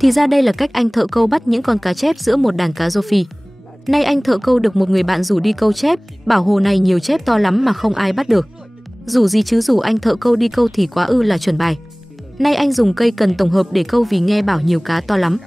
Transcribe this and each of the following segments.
Thì ra đây là cách anh thợ câu bắt những con cá chép giữa một đàn cá rô phi. Nay anh thợ câu được một người bạn rủ đi câu chép, bảo hồ này nhiều chép to lắm mà không ai bắt được. dù gì chứ dù anh thợ câu đi câu thì quá ư là chuẩn bài. Nay anh dùng cây cần tổng hợp để câu vì nghe bảo nhiều cá to lắm.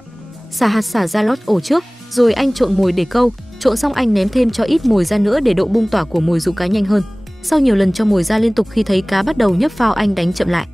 Xả hạt xả ra lót ổ trước, rồi anh trộn mồi để câu, trộn xong anh ném thêm cho ít mồi ra nữa để độ bung tỏa của mồi dụ cá nhanh hơn. Sau nhiều lần cho mồi ra liên tục khi thấy cá bắt đầu nhấp phao anh đánh chậm lại.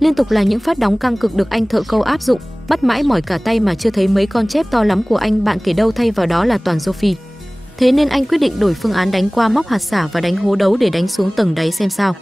Liên tục là những phát đóng căng cực được anh thợ câu áp dụng, bắt mãi mỏi cả tay mà chưa thấy mấy con chép to lắm của anh bạn kể đâu thay vào đó là toàn Sophie. Thế nên anh quyết định đổi phương án đánh qua móc hạt xả và đánh hố đấu để đánh xuống tầng đáy xem sao.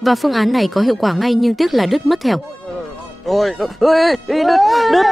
Và phương án này có hiệu quả ngay nhưng tiếc là đứt mất thẻo. Rồi, ơi, đứt, đứt.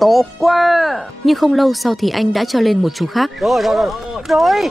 Tốt quá. Nhưng không lâu sau thì anh đã cho lên một chú khác. Rồi, rồi, rồi. Rồi.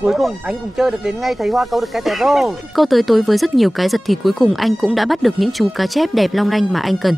Cuối cùng anh cũng chơi được đến ngay thấy hoa câu được cái tè rồi. Câu tới tối với rất nhiều cái giật thì cuối cùng anh cũng đã bắt được những chú cá chép đẹp long lanh mà anh cần.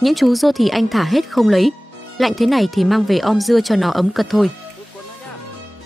Những chú rô thì anh thả hết không lấy. Lạnh thế này thì mang về om dưa cho nó ấm cật thôi.